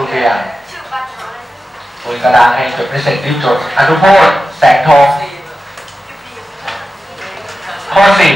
ดูตัวอย่างบนกระดานให้จดไม่เสร็จรีบจดอนุโพธแสงทองข้อสี่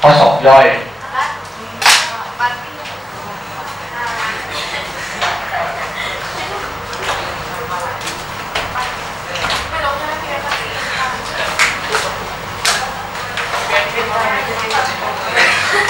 ข้อสองย่อย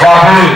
ก็คือพ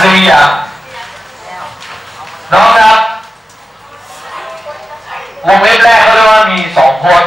ร้อมหรือยังน้องครับวงเล็บแรกเขาเรียกว่ามีสองคน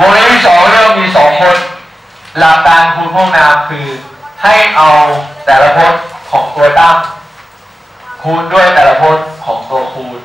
วงเล็บที่สองเรียกว่ามีสองคน หลักการคูณพวกนามคือให้เอาแต่ละพจน์ของตัวตั้งคูณด้วยแต่ละพจน์ของตัวคูณ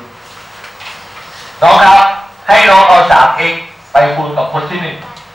น้องครับ ให้น้องเอา 3x ไปคูณกับพจน์ที่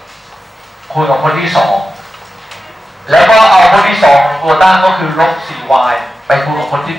1 คูณกับพจน์ที่ 2 แล้วก็เอาพจน์ที่2ของตัวตั้งก็คือลบ 4y ไปคูณกับพจน์ที่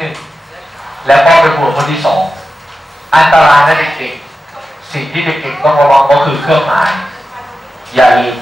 1แล้วก็ไปคูณกับพจน์ที่2อันตรายนะเด็กๆสิ่งที่เด็กๆต้องระวังก็คือเครื่องหมาย อย่าลืม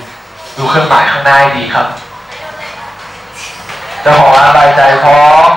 ดูเครื่องหมายข้างหน้าให้ดีครับเจ้าของร้านใบใจพร้อม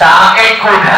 3x คูณ5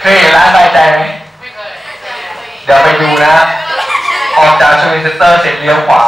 เคยเห็นร้านใบใจไหมเดี๋ยวไปดูนะ จากชวินเซ็นเตอร์เสร็จเลี้ยวขวา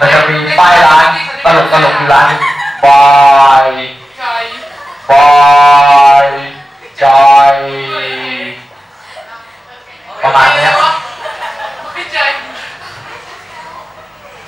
มันจะมีป้ายร้านตลกตลกๆอยู่ร้านหนึงบายบายใจประมาณเนี้ย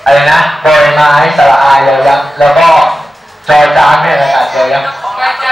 อะไรนะบอยไม้สระอายยอยักษ์แล้วก็จอยจานเนี่ยอากาศยอยักษ์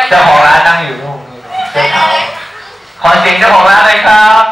เจ้าของร้านนั่งอยู่นู่นเสื้อขาวขอเสียงเจ้าของร้านเลยครับ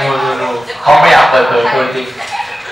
ดูดูดูเขาไม่อยากเปิดเผยตัวจริง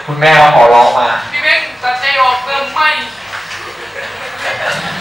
คุณแม่เขาขอร้องมาพี่เบ้งตัดใจออกเติมไม่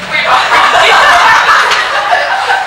ไม่บอก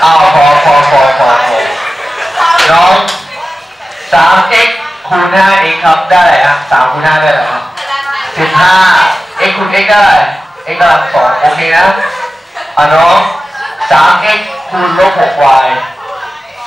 อ้าวพอพอพอพอพอน้องสาม x คูณห้า x ครับได้อะไรฮะสามคูณห้าได้อะไรฮะสิบห้า x คูณ x ได้อะไร x กำลังสองโอเคนะอะน้องสาม x คูณลบหก y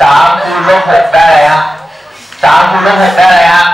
สามคูณลบหกได้อะไรฮะสามคูณลบหกได้อะไรฮะ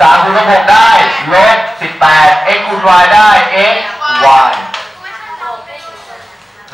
สามคูณลบหกได้ลบสิบแปด x คูณ y ได้ x y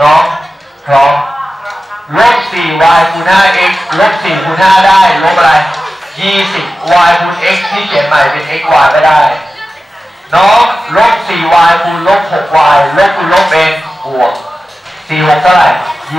น้องพร้อมลบ 4y คูณ 5x ลบ4คูณ5ได้ลบอะไร20 y คูณ x ที่เขียนใหม่เป็น x y ไม่ได้เน้องลบ 4y คูณลบ 6y ลบคูณลบเป็นบวก4 6เท่าไหร่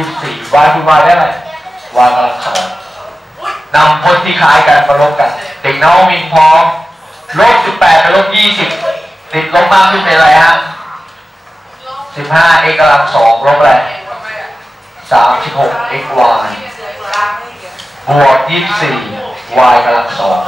24 y คูณ y ได้ไหม y กำลังสอง นำพจน์ที่คล้ายกันมาลบกัน เด็กน้องมินพร้อมลบ18ไปลบ20ติดลบมากขึ้นเป็นอะไรฮะ15 x กำลังสองลบอะไร36 x y บวก24 y กำลังสอง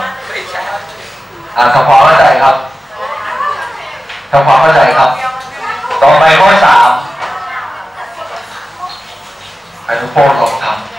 อ่าทำความเข้าใจครับทำความเข้าใจครับ ต่อไปข้อสามอนุโปรลองทำ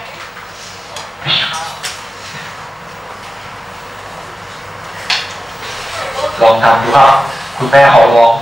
ล องทำดูครับ คุณแม่ขอร้อง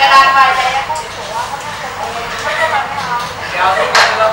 กระดานใบใจเดี๋ยวเรา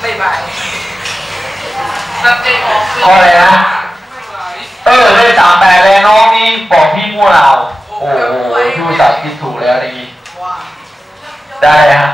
ไม่บายตัดใจออกข้ออะไรนะไม่บายเออเลยสามแปดเลยน้องนี่บอกพี่มั่วเราวโอ้โหพี่อุตส่าห์คิดถูกแล้วนี่ได้ฮะ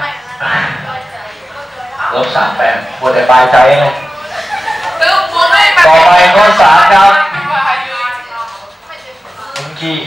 ลบสามแปดปวดแต่ปลายใจไงเติมผมไม่บายต่อไปข้อสามครับไม่บายเลยมุงกี้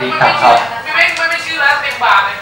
รีบทำครับพี่เบ้งไม่ไม่ชื่อร้านเต็มบาทเลย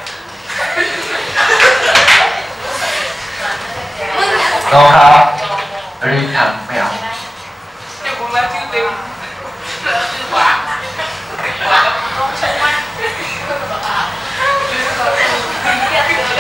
น้องครับรีบทำไม่เอาเจ้าของร้านชื่อเต็มชื่อบาท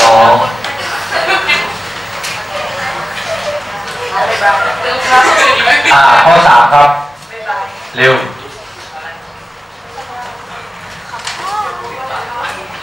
น้อง เติมร้านอื่นอีกไหม อ่าข้อสามครับ เร็ว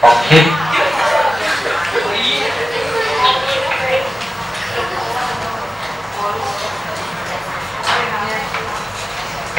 ต้องคิด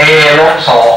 a ลบสอง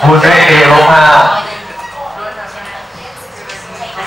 คูณด้วย a ลบห้า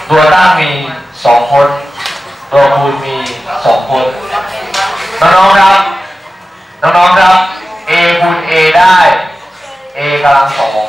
ตัวตั้งมีสองคนตัวคูณมีสองคน น้องๆครับ น้องๆครับ a คูณ a ได้ a กำลังสอง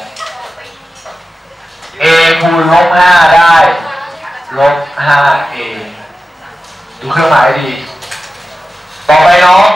a คูณลบห้าได้ลบห้า a ดูเครื่องหมายดี ต่อไปน้อง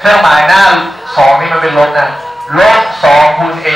เครื่องหมายหน้าสองนี่มันเป็นลบนะ ลบสองคูณ a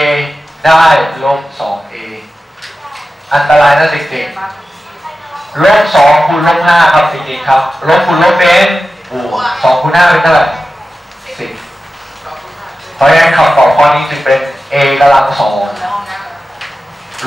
ได้ลบสอง a อันตรายนะเด็กๆลบสองคูณลบห้าครับเด็กๆครับ ลบคูณลบเป็นบวกสองคูณห้าเป็นเท่าไหร่สิบเพราะฉะนั้นคำตอบข้อนี้จึงเป็น a กำลังสอง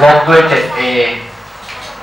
ลบด้วย 7a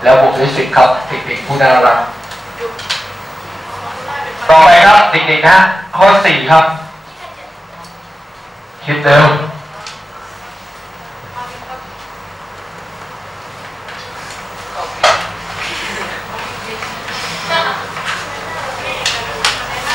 แล้วบวกด้วย10ครับเด็กๆผู้น่ารัก ต่อไปครับเด็กๆนะข้อ 4 ครับ คิดเร็ว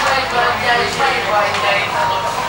ไม่ไว้ใจไม่ไว้ใจตลอด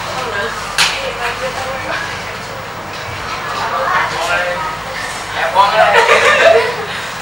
แอบมองเลย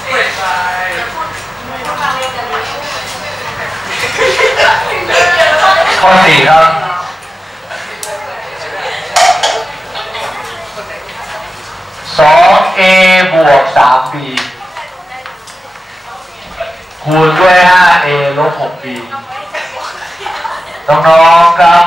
ไม่ไป ข้อ4ครับ 2a บวก 3b คูณด้วย 5a ลบ 6b น้องๆครับ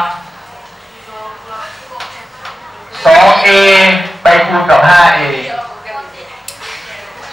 2a ไปคูณกับ 5a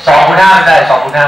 2คูณ5เป็นเท่าไหร่2คูณ5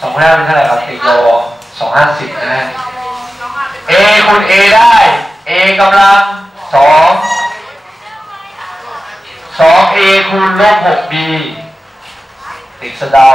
2คูณ5เป็นเท่าไหร่ครับติโล250นะฮะ a คูณ a ได้ a กำลัง2 2a คูณลบ 6b ติดสะเดา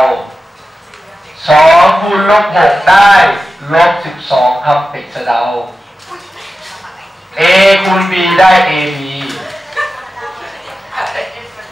2คูณลบ6ได้ลบ12ครับติดสะเดา a คูณ b ได้ ab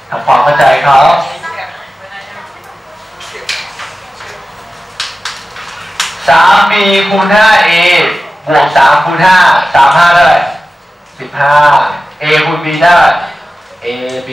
ทำความเข้าใจครับ 3b คูณ 5a บวก3คูณ5 3 5เท่าไหร่15 a คูณ b ได้ ab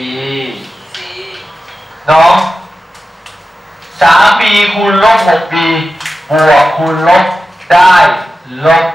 น้อง 3b คูณลบ 6b บวกคูณลบได้ลบ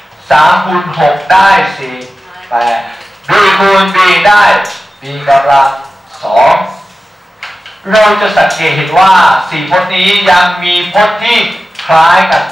3คูณ6ได้4 8 b คูณ b ได้ b กำลัง2เราจะสังเกตเห็นว่าสี่พจน์นี้ยังมีพจน์ที่คล้ายกัน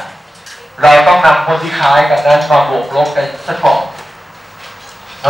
เราต้องนำพจน์ที่คล้ายกันนั้นมาบวกลบกันสักก่อน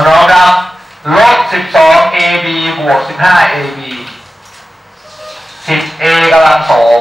น้องๆครับลบ 12 ab บวก 15 ab 10a กำลังสอง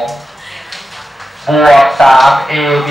บวก 3 ab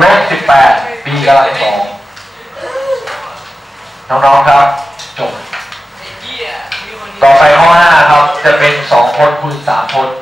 ลบ 18 b กำลังสองน้องๆครับ จบ ต่อไปข้อ 5 ครับ จะเป็น2พจน์คูณ3พจน์